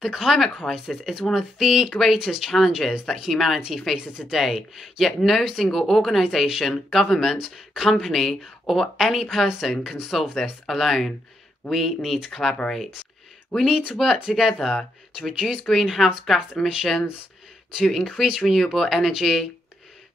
The climate crisis is one of the greatest challenges that humanity faces today, yet no single organisation, government, company, or any person can solve this alone. We need to collaborate. We need to work together to reduce greenhouse gas emissions, to increase renewable energy,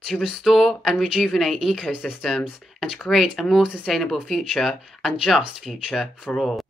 to restore and rejuvenate ecosystems, and to create a more sustainable future and just future for all.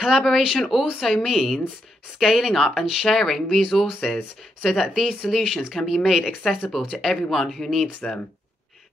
Collaboration also means scaling up and sharing resources so that these solutions can be made accessible to everyone who needs them.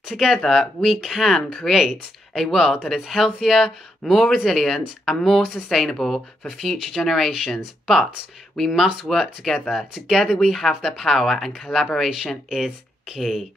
Together, we can create a world that is healthier, more resilient, and more sustainable for future generations. But we must work together. Together, we have the power, and collaboration is key.